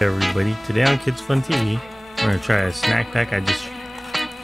everybody. Today on kids fun tv we're gonna try a snack pack. I just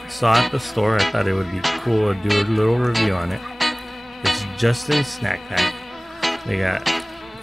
saw at the store. I thought it would be cool to do a little review on it. It's justin snack pack. They got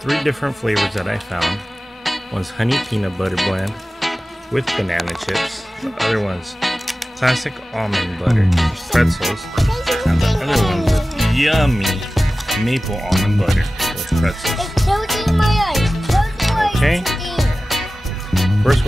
three different flavors that i found. One's honey peanut butter blend with banana chips. The other one's classic almond butter mm. pretzels. And the other one with yummy maple almond butter with pretzels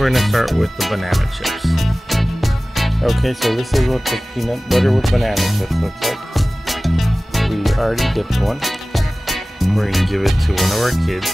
we're gonna start with the banana chips. Okay, so this is what the peanut butter with banana chips looks like. We already dipped one. We're gonna give it to one of our kids.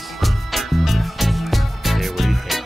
Okay, what do you think?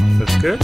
Good. That's good?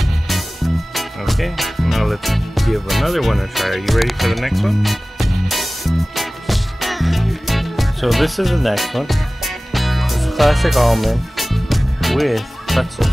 Okay, now let's give another one a try. Are you ready for the next one? So this is the next one. It's classic almond with pretzels.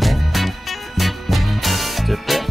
Okay. Dip it.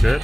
Good.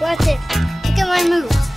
Watch it. Look at my moves.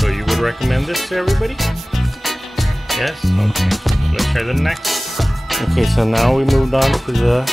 So you would recommend this to everybody? Yes? Okay. Let's try the next. Okay, so now we moved on to the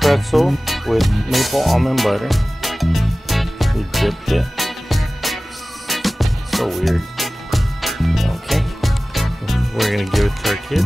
pretzel with maple almond butter. We dipped it. So weird. Okay. We're gonna give it to our kid.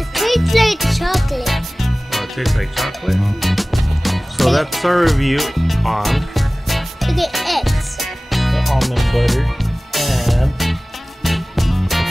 It tastes like chocolate. Oh, it tastes like chocolate. So that's our review on At X. the almond butter and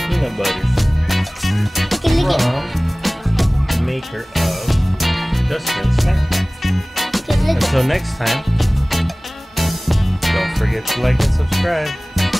peanut butter. Look at, look at, from the maker of Justin Snack. Until next time, don't forget to like and subscribe.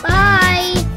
Bye.